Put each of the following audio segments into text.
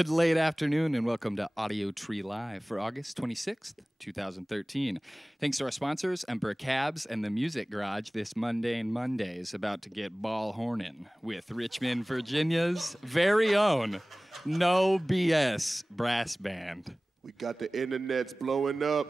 Good late afternoon and welcome to Audiotree Live for August 26th, 2013. Thanks to our sponsors, Emperor Cabs and the Music Garage, this mundane Monday is about to get ball horning with Richmond, Virginia's very own No BS Brass Band. We got the internet's blowing up.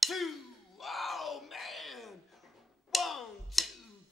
two, oh man, one, two,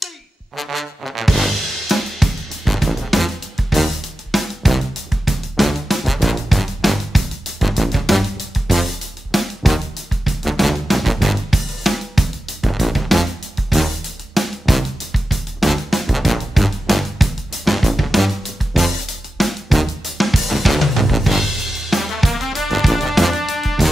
three.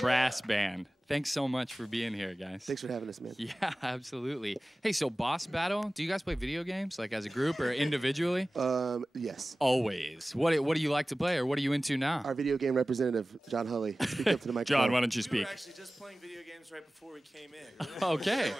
Brass band. Thanks so much for being here, guys. Thanks for having us, man. Yeah, absolutely. Hey, so Boss Battle, do you guys play video games like as a group or individually? Um, yes. Always. What what do you like to play or what are you into now? Our video game representative, John Hulley, speak up to the microphone. John, why don't you speak? We speak? were actually just playing video games right before we came in. Okay.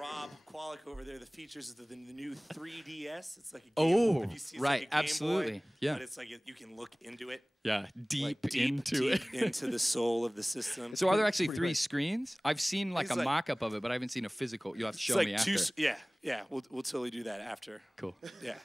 Showing Rob Qualic over there, the features of the, the new 3DS. It's like a Oh, game, if you see, it's right, like a Game Boy, absolutely, yeah. But it's like you can look into it, Yeah, deep, like deep into deep it. into the soul of the system. So are there actually three great. screens? I've seen like It's a like- mock-up of it, but I haven't seen a physical. You'll have to show like me two. after. s- Yeah, yeah. We'll we'll totally do that after. Cool. Yeah,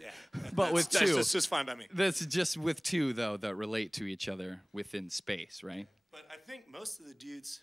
yeah. But with two. that's just fine by me. That's just with two though that relate to each other within space, right? But I think most of the dudes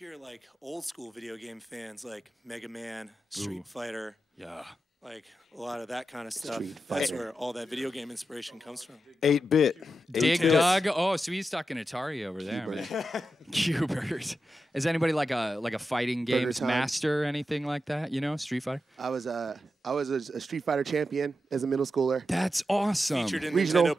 here are like old school video game fans, like Mega Man, Street Ooh. Fighter, Yeah. like a lot of that kind of stuff. Street That's Fighter. where all that video game inspiration comes from. 8 bit. Dig. Dug. Oh, so he's talking Atari over there, man. Q*bert. Is anybody like a like a fighting Burger games Time. master or anything like that? You know, Street Fighter. I was uh, I was a, a Street Fighter champion as a middle schooler. That's awesome. Featured in Regional- Nintendo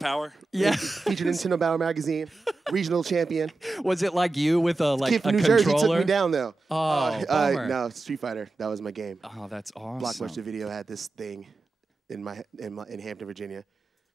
Power. yeah. Featured in Nintendo Battle Magazine. Regional champion. Was it like you with a like Kid a from New Jersey took me down though. Oh, Uh, bummer. no, Street Fighter. That was my game. Oh, that's awesome. Blockbuster Video had this thing in my in my in Hampton, Virginia.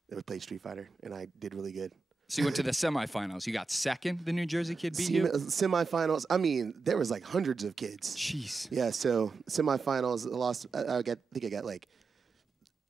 That would play Street Fighter, and I did really good. So you went to the semifinals. You got second. The New Jersey kid beat Semi- you. semifinals. I mean, there was like hundreds of kids. Jeez. Yeah, so semifinals, I lost. I, I got, I think I got like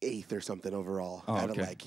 eighth or something overall Oh, out okay. of like,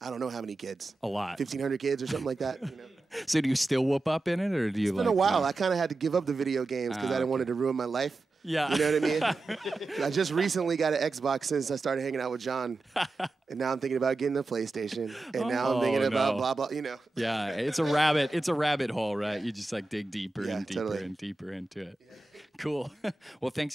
I don't know how many kids, A lot. fifteen hundred kids or something like that. You know? So do you still whoop up in it, or do you been like? a while. I kind of had to give up the video games because Ah, I didn't okay. want it to ruin my life. Yeah. You know what I mean? I just recently got an Xbox since I started hanging out with John, and now I'm thinking about getting the PlayStation, and now I'm thinking Oh, about no. blah blah. You know, Yeah, it's a rabbit. It's a rabbit hole, right? You just like dig deeper Yeah, and deeper totally. and deeper into it. Yeah. Cool. well, thanks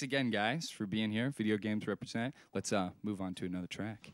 again, guys, for being here. Video games represent. Let's uh, move on to another track.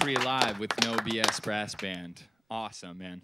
Tree Live with No BS Brass Band. Awesome, man.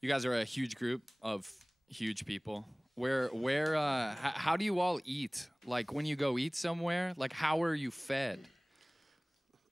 You guys are a huge group of huge people. Where, where, uh, how do you all eat? Like when you go eat somewhere, like how are you fed?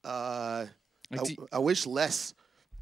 Uh, Like, I, I wish less.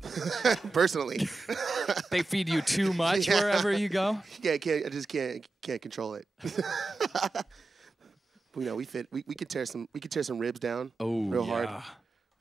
Personally, they feed you too much Yeah. wherever you go. yeah, can't I just can't can't control it. You know, we fit. We, we could tear some. We could tear some ribs down. Oh, real hard.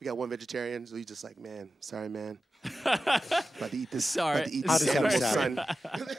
Yeah. We got one vegetarian, so he's just like, man, sorry, man. about to eat this. Sorry. About to eat How this does animal, sound? son. have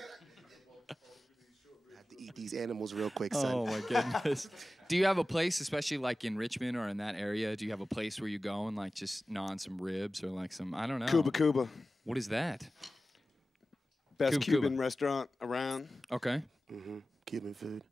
to eat these animals real quick, son. Oh my goodness. do you have a place, especially like in Richmond or in that area? Do you have a place where you go and like just gnaw on some ribs or like some I don't know. Cuba Cuba. What is that? Best Cuba Cuban Cuba. restaurant around. Okay. Mm-hmm. Cuban food.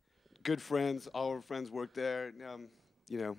Good friends. All our friends work there. Um, you know,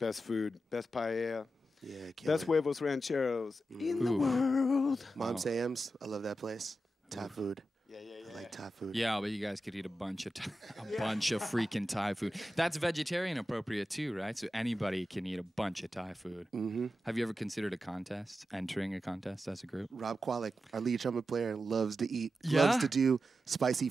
best food, best paella, Yeah, best killer. huevos rancheros in the world. Mom Wow. Sam's. I love that place. Thai food. Yeah, yeah, yeah. I like Thai food. Yeah, but you guys could eat a bunch of Thai, a bunch of freaking Thai food. That's vegetarian appropriate too, right? So anybody can eat a bunch of Thai food. Mm-hmm. Have you ever considered a contest, entering a contest as a group? Rob Kwalik, our lead trumpet player, loves to eat. Yeah? Loves to do spicy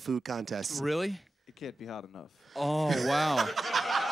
food contests. Really? It can't be hot enough. Oh wow.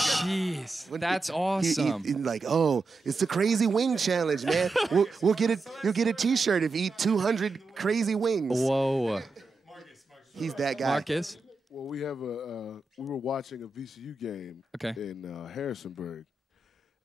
Jeez, that's He- he- awesome. he like, oh, it's the crazy wing challenge, man. we'll, we'll get it. You'll get a T-shirt if you eat 200 crazy wings. Whoa, Marcus, He's that guy. Marcus. Well, we have a. Uh, we were watching a VCU game Okay. in uh, Harrisonburg,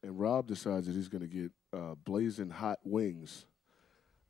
and Rob decides that he's going to get uh, blazing hot wings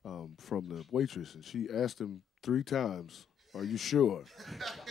um, from the waitress, and she asked him three times, "Are you sure?"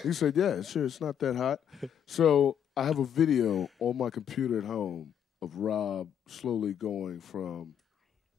he said, "Yeah, sure. It's not that hot." So I have a video on my computer at home of Rob slowly going from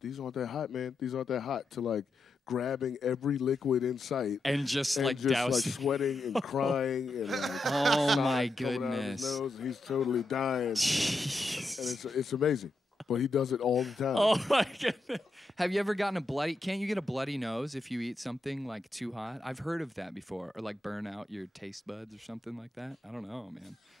"These aren't that hot, man. These aren't that hot" to like grabbing every liquid in sight And just and like just like sweating and crying and like Oh my coming out of his goodness. nose, he's totally dying, and it's it's amazing. But he does it all the time. Oh my. Have you ever gotten a bloody can't you get a bloody nose if you eat something like too hot? I've heard of that before. Or like burn out your taste buds or something like that. I don't know, man. It's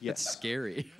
Yes. scary.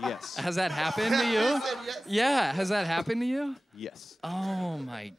Yes. Has that happened to you? Yes. Yeah, has that happened to you? yes. Oh my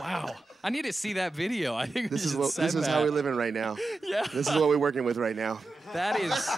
wow. I need to see that video. I think This is what. This is that. how we're living right now. Yeah. This is what we're working with right now. That is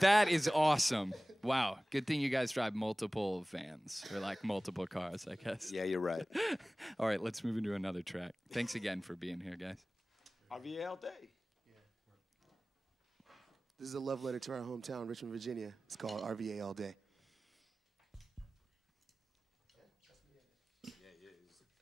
that is awesome. Wow. Good thing you guys drive multiple vans or like multiple cars, I guess. Yeah, you're right. All right, let's move into another track. Thanks again for being here, guys. RVA all day. This is a love letter to our hometown, Richmond, Virginia. It's called RVA All Day.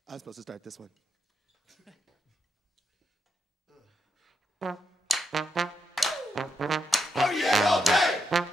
I was supposed to start this one. RVA all day.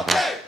RVA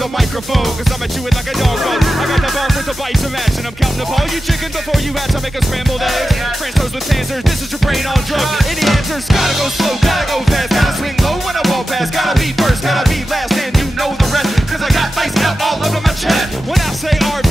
the microphone. Cause I'ma chew it like a dog bone. I got the bark with the bites to match, and I'm counting up all you chicken before you hatch. I make a scrambled egg. French toast with answers, this is your brain on drugs. Any answers, gotta go slow, gotta go fast, gotta swing low when I walk past. Gotta be first, gotta be last, and you know the rest. Cause I got face out all over my chest. When I say RV,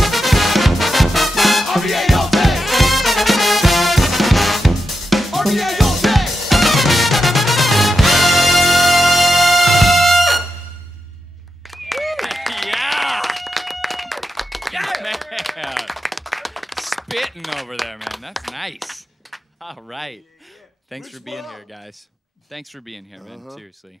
All right. Thanks for being here, guys. Thanks for being here, man. Seriously.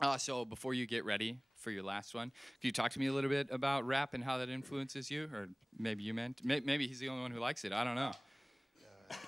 Uh, so before you get ready for your last one, can you talk to me a little bit about rap and how that influences you, or maybe you meant may- maybe he's the only one who likes it. I don't know.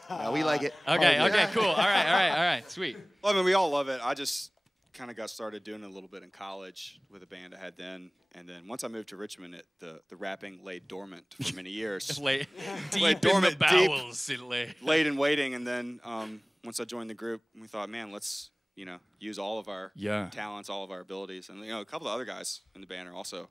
Uh, we like it. Okay. Oh, yeah. Okay. Cool. All right. All right. All right. Sweet. Well, I mean, we all love it. I just kind of got started doing it a little bit in college with a band I had then, and then once I moved to Richmond, it, the the rapping lay dormant for many years. Lay deep Lay in the dormant, deep. bowels. It lay. laid in waiting, and then um, once I joined the group, we thought, man, let's you know use all of our Yeah. talents, all of our abilities, and you know a couple of other guys in the band are also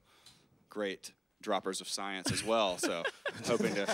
great droppers of science as well. So hoping to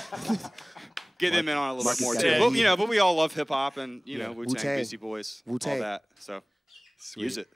get them in on a little bit more too. But, you know, but we all love hip hop and you Yeah. know Wu Tang, Wu-Tang. Beastie Boys, all Wu-Tang. that. So use it.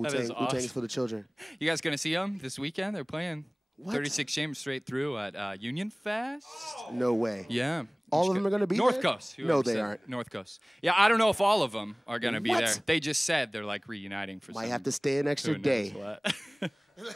Wu That is awesome. for the children. You guys gonna see them this weekend? They're playing What? 36 Chambers straight through at uh, Union Fest. No way. Yeah. All of them are gonna be North there? Coast. No, they said aren't. North Coast. Yeah, I don't know if all of them are gonna be What? there. They just said they're like reuniting for. Might some have to stay an extra day. what.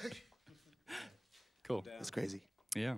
cool. That's crazy. Yeah.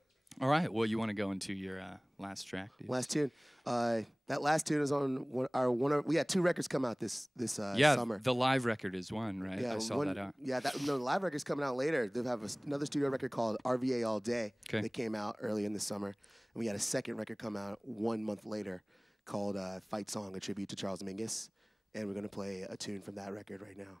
All right. Well, you want to go into your uh, last track? dude? Last tune. Uh, that last tune is on one, our one. Of, we had two records come out this this uh, yeah, summer. the live record is one, right? yeah, I saw one- that out. Yeah, that, no, the live record's coming out later. They have a another studio record called RVA All Day. 'Kay. That came out early in the summer. And we had a second record come out one month later called uh, Fight Song, a tribute to Charles Mingus. And we're gonna play a tune from that record right now,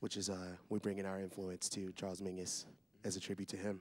which is uh, we're bringing our influence to Charles Mingus as a tribute to him,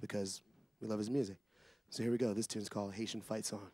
because we love his music. So here we go. This tune's called Haitian Fight Song.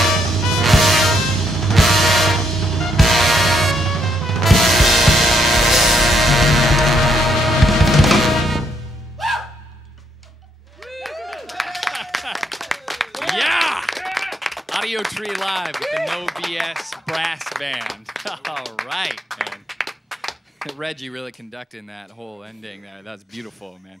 Live with the No BS Brass Band. All right, man. Reggie really conducting that whole ending there. That's beautiful, man.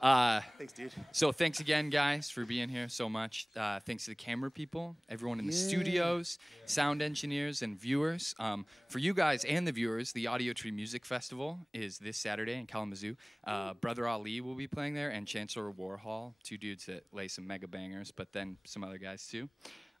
Uh, Thanks, dude. so thanks again, guys, for being here so much. Uh, thanks to the camera people, everyone in the studios, sound engineers, and viewers. Um, for you guys and the viewers, the Audiotree Music Festival is this Saturday in Kalamazoo. Uh, Brother Ali will be playing there, and Chancellor Warhol, two dudes that lay some mega bangers, but then some other guys too.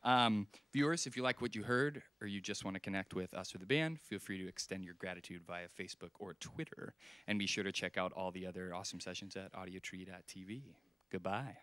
Um, viewers, if you like what you heard or you just want to connect with us or the band, feel free to extend your gratitude via Facebook or Twitter. And be sure to check out all the other awesome sessions at audiotree.tv. Goodbye.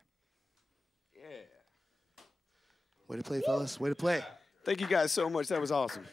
Yeah. Way to play, fellas. Way to play. Thank you guys so much. That was awesome.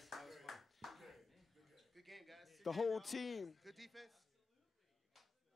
The whole team. Good defense.